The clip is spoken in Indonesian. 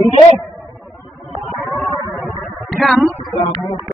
Ini. Ramos.